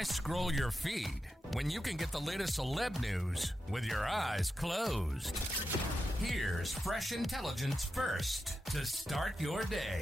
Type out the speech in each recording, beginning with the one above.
Why scroll your feed when you can get the latest celeb news with your eyes closed? Here's fresh intelligence first to start your day.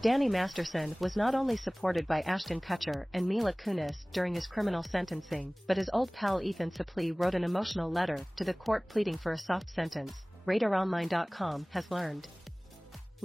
Danny Masterson was not only supported by Ashton Kutcher and Mila Kunis during his criminal sentencing, but his old pal Ethan Suplee wrote an emotional letter to the court pleading for a soft sentence, RadarOnline.com has learned.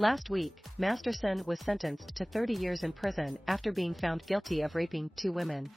Last week, Masterson was sentenced to 30 years in prison after being found guilty of raping two women.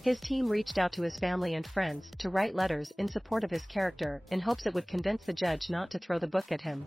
His team reached out to his family and friends to write letters in support of his character in hopes it would convince the judge not to throw the book at him.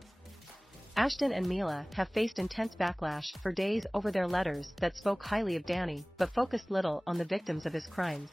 Ashton and Mila have faced intense backlash for days over their letters that spoke highly of Danny but focused little on the victims of his crimes.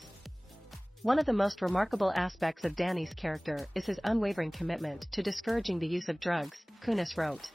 One of the most remarkable aspects of Danny's character is his unwavering commitment to discouraging the use of drugs, Kunis wrote.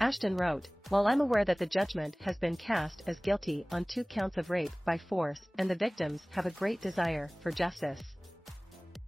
Ashton wrote, While I'm aware that the judgment has been cast as guilty on two counts of rape by force and the victims have a great desire for justice.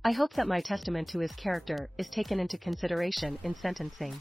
I hope that my testament to his character is taken into consideration in sentencing.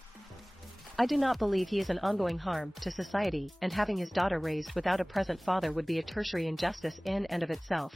I do not believe he is an ongoing harm to society and having his daughter raised without a present father would be a tertiary injustice in and of itself.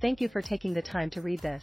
Thank you for taking the time to read this.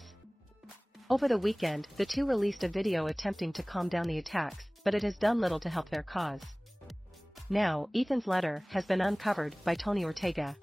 Over the weekend, the two released a video attempting to calm down the attacks, but it has done little to help their cause. Now, Ethan's letter has been uncovered by Tony Ortega.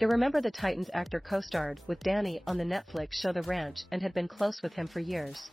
The Remember the Titans actor co-starred with Danny on the Netflix show The Ranch and had been close with him for years.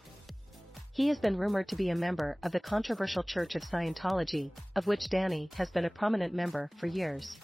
He has been rumored to be a member of the controversial Church of Scientology, of which Danny has been a prominent member for years.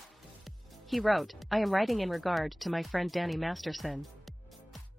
He wrote, I am writing in regard to my friend Danny Masterson.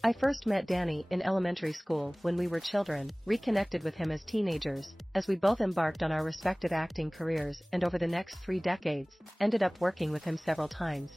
I first met Danny in elementary school when we were children, reconnected with him as teenagers, as we both embarked on our respective acting careers and over the next three decades, ended up working with him several times.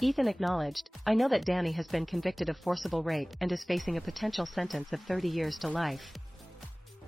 Ethan acknowledged, I know that Danny has been convicted of forcible rape and is facing a potential sentence of 30 years to life.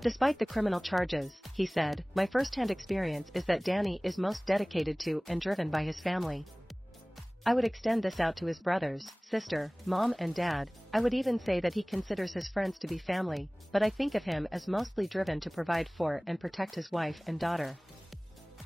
Despite the criminal charges, he said, my first-hand experience is that Danny is most dedicated to and driven by his family. I would extend this out to his brothers, sister, mom and dad, I would even say that he considers his friends to be family, but I think of him as mostly driven to provide for and protect his wife and daughter.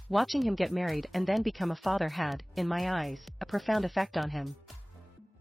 Watching him get married and then become a father had, in my eyes, a profound effect on him.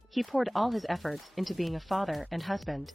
He poured all his efforts into being a father and husband,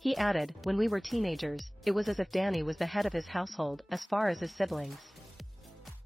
he added, when we were teenagers, it was as if Danny was the head of his household as far as his siblings.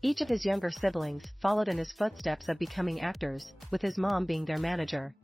Each of his younger siblings followed in his footsteps of becoming actors, with his mom being their manager.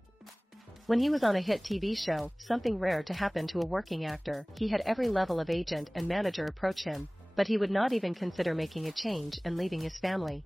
When he was on a hit TV show, something rare to happen to a working actor, he had every level of agent and manager approach him, but he would not even consider making a change and leaving his family.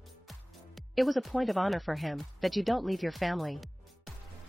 It was a point of honor for him, that you don't leave your family.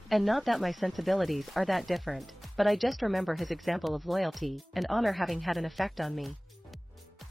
And not that my sensibilities are that different but I just remember his example of loyalty and honor having had an effect on me.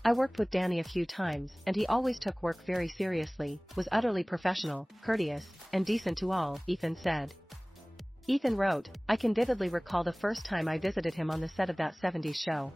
I worked with Danny a few times, and he always took work very seriously, was utterly professional, courteous, and decent to all, Ethan said. Ethan wrote, I can vividly recall the first time I visited him on the set of that 70s show.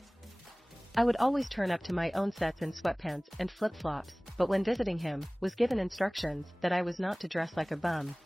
I would always turn up to my own sets in sweatpants and flip-flops, but when visiting him, was given instructions that I was not to dress like a bum.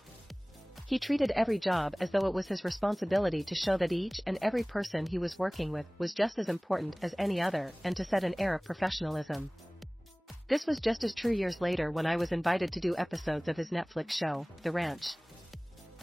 He treated every job as though it was his responsibility to show that each and every person he was working with was just as important as any other and to set an air of professionalism. This was just as true years later when I was invited to do episodes of his Netflix show, The Ranch.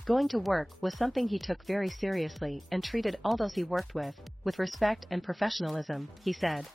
Going to work was something he took very seriously and treated all those he worked with, with respect and professionalism, he said.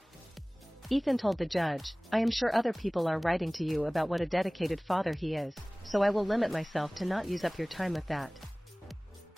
Ethan told the judge, I am sure other people are writing to you about what a dedicated father he is, so I will limit myself to not use up your time with that.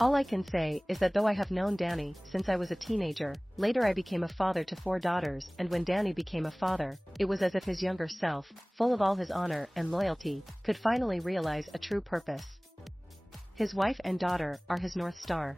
All I can say is that though I have known Danny since I was a teenager, later I became a father to four daughters and when Danny became a father, it was as if his younger self, full of all his honor and loyalty, could finally realize a true purpose. His wife and daughter are his North Star.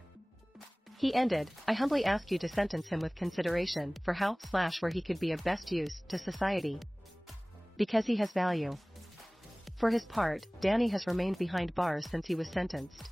He ended, I humbly ask you to sentence him with consideration for how slash where he could be of best use to society. Because he has value. For his part, Danny has remained behind bars since he was sentenced.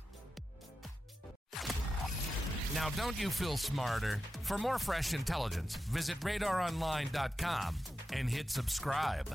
Now, don't you feel smarter? For more fresh intelligence, visit radaronline.com and hit subscribe.